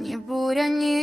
ні буря, ні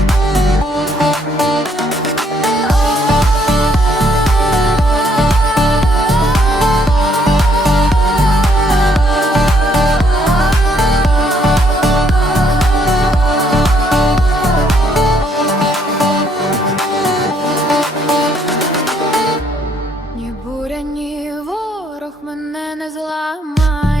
my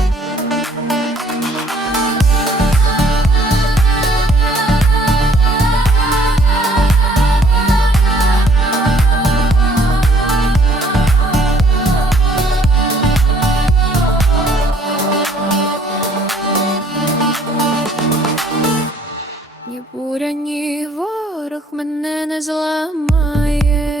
Ні буря, ні ворог мене не зламає.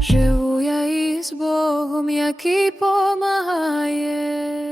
Живу я із Богом, який помагає.